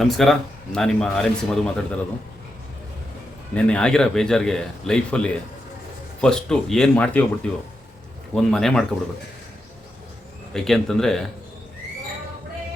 ನಮಸ್ಕಾರ. ನಾನು ನಿಮ್ಮ ಆರ್ ಎಂ ಸಿ ಮಧು ಮಾತಾಡ್ತಾ ಇರೋದು. ನಿನ್ನೆ ಆಗಿರೋ ಬೇಜಾರಿಗೆ ಲೈಫಲ್ಲಿ ಫಸ್ಟು ಏನು ಮಾಡ್ತೀವೋ ಬಿಡ್ತೀವೋ ಒಂದು ಮನೆ ಮಾಡ್ಕೊಬಿಡ್ಬೇಕು. ಯಾಕೆ ಅಂತಂದರೆ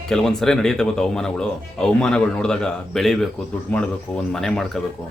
ಕೆಲವೊಂದು ಸರಿ ನಡೆಯುತ್ತೆ ಗೊತ್ತು ಅವಮಾನಗಳು. ಅವಮಾನಗಳು ನೋಡಿದಾಗ ಬೆಳೀಬೇಕು, ದುಡ್ಡು ಮಾಡಬೇಕು, ಒಂದು ಮನೆ ಮಾಡ್ಕೋಬೇಕು.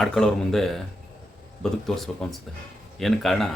ಆಡ್ಕೊಳ್ಳೋರ ಮುಂದೆ ಬದುಕು ತೋರಿಸ್ಬೇಕು ಅನಿಸುತ್ತೆ. ಏನು ಕಾರಣ?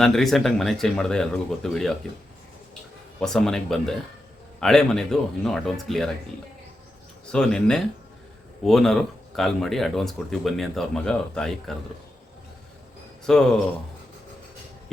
ನಾನು ರೀಸೆಂಟಾಗಿ ಮನೆ ಚೇಂಜ್ ಮಾಡಿದೆ ಎಲ್ರಿಗೂ ಗೊತ್ತು ವಿಡಿಯೋ ಹಾಕಿದ್ದು. ಹೊಸ ಮನೆಗೆ ಬಂದೆ. ಹಳೆ ಮನೆಯದು ಇನ್ನೂ ಅಡ್ವಾನ್ಸ್ ಕ್ಲಿಯರ್ ಆಗಿಲ್ಲ. ಸೊ ನಿನ್ನೆ ಓನರು ಕಾಲ್ ಮಾಡಿ ಅಡ್ವಾನ್ಸ್ ಕೊಡ್ತೀವಿ, ಬನ್ನಿ ಅಂತ ಅವ್ರ ಮಗ ಅವ್ರ ತಾಯಿ ಕರೆದ್ರು. ಸೊ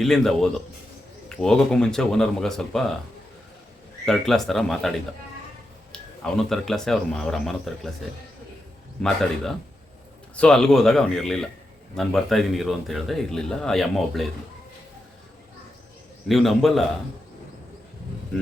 ಇಲ್ಲಿಂದ ಓದು ಹೋಗೋಕ್ಕೂ ಮುಂಚೆ ಓನರ್ ಮಗ ಸ್ವಲ್ಪ ತರ್ಡ್ ಕ್ಲಾಸ್ ಥರ ಮಾತಾಡಿದ್ದ ಅವನು ತರ್ಡ್ ಕ್ಲಾಸೇ ಅವ್ರ ಅವ್ರ ಅಮ್ಮನೂ ತರ್ಡ್ ಕ್ಲಾಸೇ ಮಾತಾಡಿದ. ಸೊ ಅಲ್ಲಿಗೆ ಹೋದಾಗ ಅವ್ನು ಇರಲಿಲ್ಲ. ನಾನು ಬರ್ತಾಯಿದ್ದೀನಿ ಇರು ಅಂತ ಹೇಳಿದೆ. ಇರಲಿಲ್ಲ. ಆ ಅಮ್ಮ ಒಬ್ಬಳೇ ಇದ್ಲು ನೀವು ನಂಬಲ್ಲ.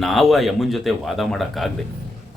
ನಾವು ಆ ಯಮ್ಮನ ಜೊತೆ ವಾದ ಮಾಡೋಕ್ಕಾಗದೆ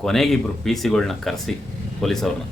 ಕೊನೆಗೆ ಇಬ್ಬರು ಪಿ ಸಿಗಳನ್ನ ಕರೆಸಿ ಪೊಲೀಸವ್ರನ್ನ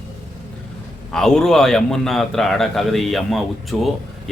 ಅವರು ಆ ಯಮ್ಮನ ಹತ್ರ ಆಡೋಕ್ಕಾಗದೆ ಈ ಅಮ್ಮ ಹುಚ್ಚು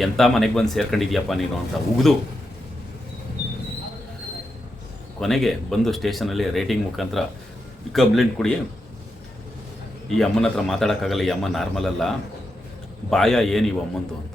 ಎಂಥ ಮನೆಗೆ ಬಂದು ಸೇರ್ಕೊಂಡಿದ್ಯಪ್ಪ ನೀನು ಅಂತ ಉಗಿದು. ಕೊನೆಗೆ ಬಂದು ಸ್ಟೇಷನಲ್ಲಿ ರೇಟಿಂಗ್ ಮುಖಾಂತರ ಕಂಪ್ಲೇಂಟ್ ಕೊಡಿ. ಈ ಅಮ್ಮನ ಹತ್ರ ಮಾತಾಡೋಕ್ಕಾಗಲ್ಲ, ಈ ಅಮ್ಮ ನಾರ್ಮಲ್ ಅಲ್ಲ. ಬಾಯ ಏನು ಇವು ಅಮ್ಮಂದು ಅಂತ.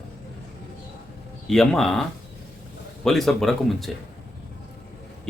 ಈ ಅಮ್ಮ ಪೊಲೀಸರು ಬರೋಕ್ಕೂ ಮುಂಚೆ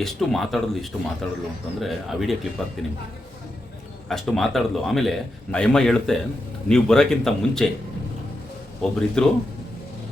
ಎಷ್ಟು ಮಾತಾಡಲು ಎಷ್ಟು ಮಾತಾಡಲು ಅಂತಂದರೆ ಆ ವಿಡಿಯೋ ಕ್ಲಿಪ್ ಹಾಕ್ತೀನಿ ನಿಮಗೆ. ಅಷ್ಟು ಮಾತಾಡಲು ಆಮೇಲೆ ನಯಮ್ಮ ಹೇಳುತ್ತೆ, ನೀವು ಬರೋಕ್ಕಿಂತ ಮುಂಚೆ ಒಬ್ಬರಿದ್ದರು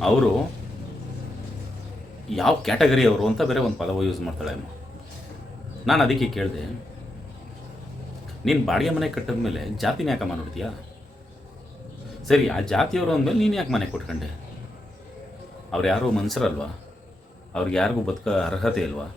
ಅವರು ಯಾವ ಕ್ಯಾಟಗರಿ ಅವರು ಅಂತ ಬೇರೆ ಒಂದು ಪದವ ಯೂಸ್ ಮಾಡ್ತಾಳೆ ಅಮ್ಮ. ನಾನು ಅದಕ್ಕೆ ಕೇಳಿದೆ, ನೀನು ಬಾಡಿಗೆ ಮನೆ ಕಟ್ಟಿದ ಮೇಲೆ ಜಾತಿನ ಯಾಕಮ್ಮ ನೋಡ್ತೀಯಾ? ಸರಿ, ಆ ಜಾತಿಯವರು ಅಂದಮೇಲೆ ನೀನು ಯಾಕೆ ಮನೆ ಕೊಟ್ಕೊಂಡೆ? ಅವ್ರು ಯಾರು ಮನುಷ್ಯರಲ್ವಾ ಅವ್ರಿಗೆ ಯಾರಿಗೂ ಬದುಕೋ ಅರ್ಹತೆ ಇಲ್ವಾ?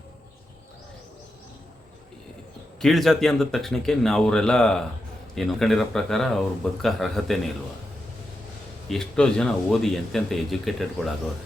ಕೀಳು ಜಾತಿ ಅಂದ ತಕ್ಷಣಕ್ಕೆ ಅವರೆಲ್ಲ ಏನು ಕಂಡಿರೋ ಪ್ರಕಾರ ಅವ್ರ ಬದುಕ ಅರ್ಹತೆನೇ ಇಲ್ವ? ಎಷ್ಟೋ ಜನ ಓದಿ ಎಂತೆಂಥ ಎಜುಕೇಟೆಡ್ಗಳಾಗವ್ರೆ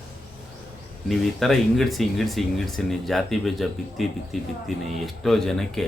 ನೀವು ಈ ಥರ ಹಿಂಗಿಡ್ಸಿ ಹಿಂಗಿಡ್ಸಿ ಹಿಂಗಿಡ್ಸಿನಿ ಜಾತಿ ಬೇಜ ಬಿತ್ತಿ ಬಿತ್ತಿ ಬಿತ್ತೀನಿ ಎಷ್ಟೋ ಜನಕ್ಕೆ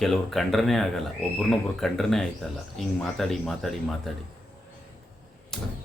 ಕೆಲವ್ರು ಕಂಡ್ರೇ ಆಗಲ್ಲ, ಒಬ್ರನ್ನೊಬ್ರು ಕಂಡ್ರೇ ಆಯ್ತಲ್ಲ. ಹಿಂಗೆ ಮಾತಾಡಿ ಮಾತಾಡಿ ಮಾತಾಡಿ.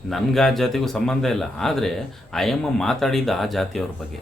ನನಗೆ ಆ ಜಾತಿಗೂ ಸಂಬಂಧ ಇಲ್ಲ. ಆದರೆ ಆ ಯಮ್ಮ ಮಾತಾಡಿದ ಆ ಜಾತಿಯವ್ರ ಬಗ್ಗೆ.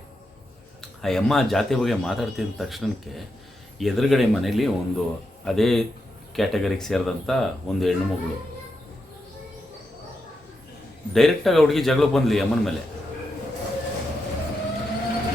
ಆ ಯಮ್ಮ ಆ ಜಾತಿ ಬಗ್ಗೆ ಮಾತಾಡ್ತಿದ್ದ ತಕ್ಷಣಕ್ಕೆ ಎದುರುಗಡೆ ಮನೆಯಲ್ಲಿ ಒಂದು ಅದೇ ಕ್ಯಾಟಗರಿಗೆ ಸೇರಿದಂಥ ಒಂದು ಹೆಣ್ಣು ಮಗಳು. ಡೈರೆಕ್ಟಾಗಿ ಹುಡುಗಿ ಜಗಳ ಬಂದ್ಲಿ ಅಮ್ಮನ ಮೇಲೆ.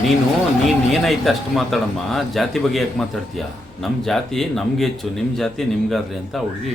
ನೀನು ನೀನು ಏನೈತೆ ಅಷ್ಟು ಮಾತಾಡಮ್ಮ? ಜಾತಿ ಬಗ್ಗೆ ಯಾಕೆ ಮಾತಾಡ್ತೀಯ? ನಮ್ಮ ಜಾತಿ ನಮ್ಗೆ ಹೆಚ್ಚು ನಿಮ್ಮ ಜಾತಿ ನಿಮ್ಗಾದ್ರಿ ಅಂತ ಹುಡುಗಿ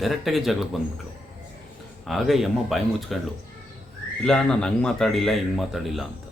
ಡೈರೆಕ್ಟಾಗಿ ಜಗಳಕ್ಕೆ ಬಂದ್ಬಿಟ್ಲು. ಆಗ ಈ ಅಮ್ಮ ಬಾಯಿ ಮುಚ್ಕೊಂಡ್ಳು. ಇಲ್ಲ, ನಾನು ಹಂಗೆ ಮಾತಾಡಿಲ್ಲ, ಹಿಂಗೆ ಮಾತಾಡಿಲ್ಲ ಅಂತ.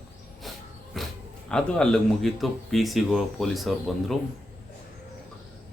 ಅದು ಅಲ್ಲಿಗೆ ಮುಗೀತು. ಪಿ ಸಿಗೋ ಪೊಲೀಸವ್ರು ಬಂದರು.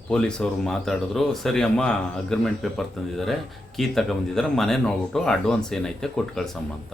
ಪೊಲೀಸವರು ಮಾತಾಡಿದ್ರು, ಸರಿ ಅಮ್ಮ ಅಗ್ರಿಮೆಂಟ್ ಪೇಪರ್ ತಂದಿದ್ದಾರೆ ಕೀ ತಗೊಂಬಂದಿದ್ದಾರೆ, ಮನೆ ನೋಡ್ಬಿಟ್ಟು ಅಡ್ವಾನ್ಸ್ ಏನೈತೆ ಕೊಟ್ಟು ಕಳ್ಸಮ್ಮ ಅಂತ.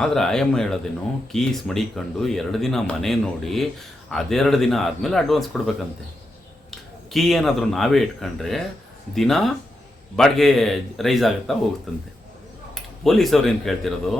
ಆದರೆ ಆಯಮ್ಮ ಹೇಳೋದೇನು ಕೀಸ್ ಮಡಿಕೊಂಡು ಎರಡು ದಿನ ಮನೆ ನೋಡಿ, ಅದೆರಡು ದಿನ ಆದಮೇಲೆ ಅಡ್ವಾನ್ಸ್ ಕೊಡಬೇಕಂತೆ. ಕೀ ಏನಾದರೂ ನಾವೇ ಇಟ್ಕೊಂಡ್ರೆ ದಿನ ಬಾಡಿಗೆ ರೈಸ್ ಆಗುತ್ತಾ ಹೋಗುತ್ತಂತೆ. ಪೊಲೀಸವ್ರು ಏನು ಕೇಳ್ತಿರೋದು,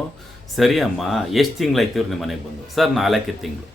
ಸರಿ ಅಮ್ಮ, ಎಷ್ಟು ತಿಂಗಳಾಯ್ತು ಇವ್ರು ನಿಮ್ಮ ಮನೆಗೆ ಬಂದು? ಸರ್, ನಾಲ್ಕೇ ತಿಂಗಳು.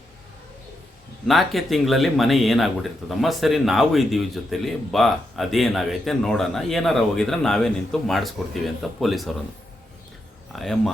ನಾಲ್ಕೇ ತಿಂಗಳಲ್ಲಿ ಮನೆ ಏನಾಗ್ಬಿಟ್ಟಿರ್ತದಮ್ಮ ಸರಿ, ನಾವು ಇದ್ದೀವಿ ಜೊತೆಲಿ, ಬಾ, ಅದೇನಾಗೈತೆ ನೋಡೋಣ, ಏನಾರ ಹೋಗಿದ್ರೆ ನಾವೇ ನಿಂತು ಮಾಡಿಸ್ಕೊಡ್ತೀವಿ ಅಂತ ಪೊಲೀಸವ್ರನ್ನು. ಆಯಮ್ಮ,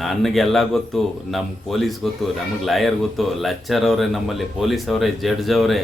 ನನಗೆಲ್ಲ ಗೊತ್ತು ನಮ್ಮ ಪೊಲೀಸ್ ಗೊತ್ತು, ನಮಗೆ ಲಾಯರ್ ಗೊತ್ತು, ಲಚ್ಚರ್ ಅವರೇ ನಮ್ಮಲ್ಲಿ, ಪೊಲೀಸ್ ಅವರೇ, ಜಡ್ಜ್ ಅವರೇ.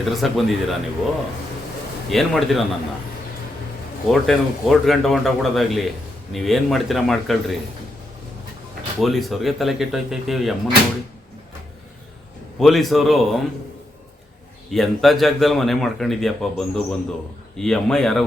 ಎದುರ್ಸಕ್ಕೆ ಬಂದಿದ್ದೀರಾ ನೀವು? ಏನು ಮಾಡ್ತೀರಾ ನನ್ನ? ಕೋರ್ಟೇನು, ಕೋರ್ಟ್ ಗಂಟೆ ಹೊಂಟ ಕೊಡೋದಾಗಲಿ ನೀವೇನು ಮಾಡ್ತೀರಾ ಮಾಡ್ಕೊಳ್ರಿ. ಪೊಲೀಸವ್ರಿಗೆ ತಲೆ ಕೆಟ್ಟೋಯ್ತೈತೆ ಅಮ್ಮನ ನೋಡಿ. ಪೊಲೀಸವರು ಎಂಥ ಜಾಗದಲ್ಲಿ ಮನೆ ಮಾಡ್ಕೊಂಡಿದ್ಯಪ್ಪ, ಬಂದು ಬಂದು, ಈ ಅಮ್ಮ ಯಾರೋ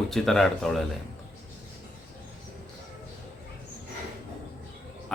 ಆಡ್ತಾವಳಲೆ ಅಂತ.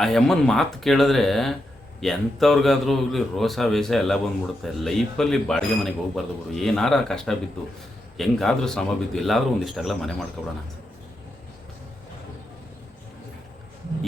ಆ ಅಮ್ಮನ ಮಾತು ಕೇಳಿದ್ರೆ ಎಂಥವ್ರಿಗಾದ್ರೂ ರೋಸ ವೇಷ ಎಲ್ಲ ಬಂದ್ಬಿಡುತ್ತೆ. ಲೈಫಲ್ಲಿ ಬಾಡಿಗೆ ಮನೆಗೆ ಹೋಗ್ಬಾರ್ದು ಬಿಡು ಏನಾರ ಕಷ್ಟ ಬಿದ್ದು, ಹೆಂಗಾದ್ರೂ ಶ್ರಮ ಬಿದ್ದು, ಎಲ್ಲಾದರೂ ಒಂದಿಷ್ಟಾಗಲ್ಲ ಮನೆ ಮಾಡ್ಕೊಬಿಡೋಣ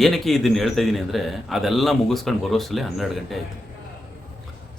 ಏನಕ್ಕೆ ಇದನ್ನು ಹೇಳ್ತಾ ಇದ್ದೀನಿ ಅಂದರೆ, ಅದೆಲ್ಲ ಮುಗಿಸ್ಕೊಂಡು ಬರೋಷ್ಟರಲ್ಲಿ ಹನ್ನೆರಡು ಗಂಟೆ ಆಯಿತು.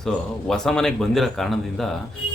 ಸೊ ಹೊಸ ಮನೆಗೆ ಬಂದಿರೋ ಕಾರಣದಿಂದ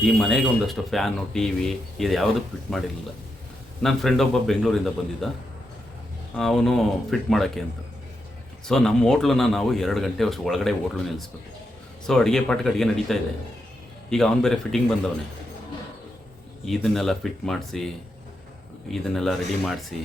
ಈ ಮನೆಗೆ ಒಂದಷ್ಟು ಫ್ಯಾನು ಟಿ ವಿ ಇದು ಯಾವುದು ಫಿಟ್ ಮಾಡಿರಲಿಲ್ಲ. ನನ್ನ ಫ್ರೆಂಡ್ ಒಬ್ಬ ಬೆಂಗಳೂರಿಂದ ಬಂದಿದ್ದ. ಅವನು ಫಿಟ್ ಮಾಡೋಕ್ಕೆ ಅಂತ. ಸೊ ನಮ್ಮ ಹೋಟ್ಲನ್ನ ನಾವು ಎರಡು ಗಂಟೆ ಅಷ್ಟು ಒಳಗಡೆ ಹೋಟ್ಲು ನಿಲ್ಲಿಸ್ಬೇಕು. ಸೊ ಅಡುಗೆ ಪಾಠಕ್ಕೆ ಅಡುಗೆ ನಡೀತಾ ಇದೆ. ಈಗ ಅವನು ಬೇರೆ ಫಿಟ್ಟಿಂಗ್ ಬಂದವನೇ. ಇದನ್ನೆಲ್ಲ ಫಿಟ್ ಮಾಡಿಸಿ, ಇದನ್ನೆಲ್ಲ ರೆಡಿ ಮಾಡಿಸಿ,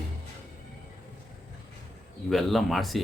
ಇವೆಲ್ಲ ಮಾಡಿಸಿ,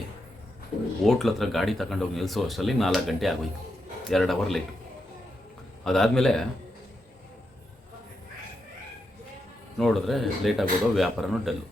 ಹೋಟ್ಲ ಹತ್ರ ಗಾಡಿ ತಗೊಂಡೋಗಿ ನಿಲ್ಲಿಸೋ ಅಷ್ಟರಲ್ಲಿ ನಾಲ್ಕು ಗಂಟೆ ಆಗೋಯ್ತು. ಎರಡು ಅವರ್ ಲೇಟು ಅದಾದಮೇಲೆ ನೋಡಿದ್ರೆ ಲೇಟ್ ಆಗೋದು ವ್ಯಾಪಾರನೂ ಡಲ್ಲು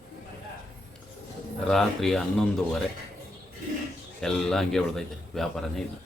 ರಾತ್ರಿ ಹನ್ನೊಂದುವರೆ. ಎಲ್ಲ ಹಂಗೆ ಉಳ್ದೈತೆ, ವ್ಯಾಪಾರನೇ ಇಲ್ಲ.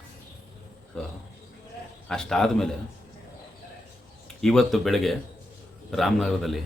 ಸೊ ಅಷ್ಟಾದಮೇಲೆ ಇವತ್ತು ಬೆಳಗ್ಗೆ ರಾಮನಗರದಲ್ಲಿ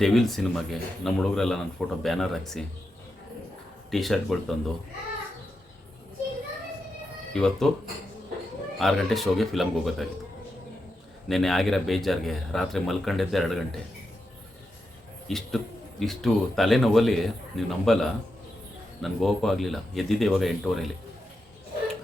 ಡೆವಿಲ್ ಸಿನಿಮಾಗೆ ನಮ್ಮ ಹುಡುಗರೆಲ್ಲ ನನ್ನ ಫೋಟೋ ಬ್ಯಾನರ್ ಹಾಕಿಸಿ ಟೀ ಶರ್ಟ್ಗಳು ತಂದು ಇವತ್ತು ಆರು ಗಂಟೆ ಶೋಗೆ ಫಿಲಮ್ಗೆ ಹೋಗ್ಬೇಕಾಗಿತ್ತು ನೆನ್ನೆ ಆಗಿರೋ ಬೇಜಾರಿಗೆ ರಾತ್ರಿ ಮಲ್ಕೊಂಡಿದ್ದೆ ಎರಡು ಗಂಟೆ. ಇಷ್ಟು ಇಷ್ಟು ತಲೆನೋವಲ್ಲಿ ನೀವು ನಂಬಲ್ಲ. ನನಗೆ ಹೋಗೋಕ್ಕೂ ಆಗಲಿಲ್ಲ. ಎದ್ದಿದ್ದೆ ಇವಾಗ ಎಂಟೂವರೆಯಲ್ಲಿ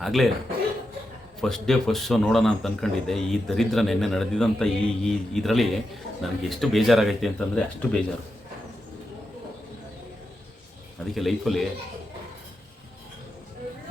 ಆಗಲೇ ಫಸ್ಟ್ ಡೇ ಫಸ್ಟ್ ಶೋ ನೋಡೋಣ ಅಂತ ಅಂದ್ಕೊಂಡಿದ್ದೆ ಈ ದರಿದ್ರ ನೆನ್ನೆ ನಡೆದಿದ್ದಂಥ ಈ ಈ, ಇದರಲ್ಲಿ ನನಗೆ ಎಷ್ಟು ಬೇಜಾರಾಗೈತೆ ಅಂತಂದರೆ ಅಷ್ಟು ಬೇಜಾರು. ಅದಕ್ಕೆ ಲೈಫಲ್ಲಿ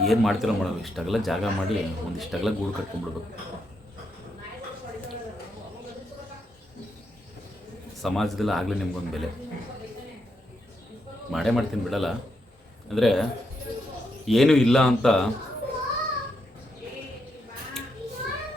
ಏನು ಮಾಡ್ತಿರೋ ಮಾಡೋದು ಇಷ್ಟಾಗಲ್ಲ ಜಾಗ ಮಾಡಿ ಒಂದಿಷ್ಟಾಗಲ್ಲ ಗೂಡು ಕಟ್ಕೊಂಡ್ಬಿಡ್ಬೇಕು. ಸಮಾಜದಲ್ಲಿ ಆಗಲಿ ನಿಮ್ಗೊಂದು ಬೆಲೆ. ಮಾಡೇ ಮಾಡ್ತೀನಿ ಬಿಡಲ್ಲ. ಅಂದರೆ ಏನೂ ಇಲ್ಲ ಅಂತ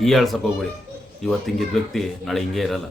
ಈ ಆಳ್ಸಕ್ಕೆ ಹೋಗ್ಬೇಡಿ ಇವತ್ತು ಹಿಂಗಿದ್ದ ವ್ಯಕ್ತಿ ನಾಳೆ ಹಿಂಗೆ ಇರಲ್ಲ.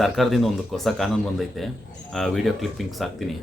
ಸರ್ಕಾರದಿಂದ ಒಂದು ಹೊಸ ಕಾನೂನು ಬಂದೈತೆ. ಆ ವಿಡಿಯೋ ಕ್ಲಿಪ್ಪಿಂಗ್ಸ್ ಹಾಕ್ತೀನಿ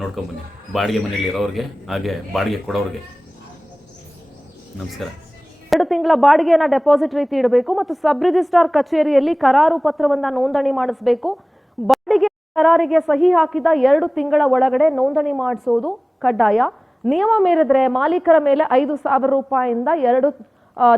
ನೋಡ್ಕೊಂಬನ್ನಿ. ಬಾಡಿಗೆ ಮನೆಯಲ್ಲಿ ಇರೋರಿಗೆ ಹಾಗೆ ಬಾಡಿಗೆ ಕೊಡೋರಿಗೆ ನಮಸ್ಕಾರ. ಎರಡು ತಿಂಗಳ ಬಾಡಿಗೆಯನ್ನ ಡೆಪಾಸಿಟ್ ರೀತಿ ಇಡಬೇಕು ಮತ್ತು ಸಬ್ ರಿಜಿಸ್ಟ್ರಾರ್ ಕಚೇರಿಯಲ್ಲಿ ಕರಾರು ಪತ್ರವನ್ನ ನೋಂದಣಿ ಮಾಡಿಸಬೇಕು. ಬಾಡಿಗೆ ಕರಾರಿಗೆ ಸಹಿ ಹಾಕಿದ ಎರಡು ತಿಂಗಳ ಒಳಗಡೆ ನೋಂದಣಿ ಮಾಡಿಸೋದು ಕಡ್ಡಾಯ. ನಿಯಮ ಮೀರಿದ್ರೆ ಮಾಲೀಕರ ಮೇಲೆ ಐದು ಸಾವಿರ ರೂಪಾಯಿಯಿಂದ ಎರಡು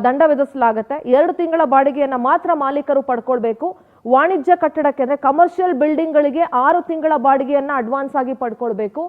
ದಂಡ ವಿಧಿಸಲಾಗುತ್ತೆ. ಎರಡು ತಿಂಗಳ ಬಾಡಿಗೆಯನ್ನ ಮಾತ್ರ ಮಾಲೀಕರು ಪಡ್ಕೊಳ್ಬೇಕು. ವಾಣಿಜ್ಯ ಕಟ್ಟಡಕ್ಕೆ ಅಂದರೆ ಕಮರ್ಷಿಯಲ್ ಬಿಲ್ಡಿಂಗ್ಗಳಿಗೆ ಆರು ತಿಂಗಳ ಬಾಡಿಗೆಯನ್ನು ಅಡ್ವಾನ್ಸ್ ಆಗಿ ಪಡ್ಕೊಳ್ಬೇಕು.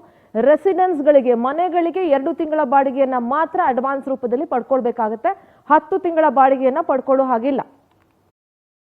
ರೆಸಿಡೆನ್ಸ್ಗಳಿಗೆ ಮನೆಗಳಿಗೆ ಎರಡು ತಿಂಗಳ ಬಾಡಿಗೆಯನ್ನು ಮಾತ್ರ ಅಡ್ವಾನ್ಸ್ ರೂಪದಲ್ಲಿ ಪಡ್ಕೊಳ್ಬೇಕಾಗತ್ತೆ. ಹತ್ತು ತಿಂಗಳ ಬಾಡಿಗೆಯನ್ನು ಪಡ್ಕೊಳ್ಳೋ ಹಾಗಿಲ್ಲ.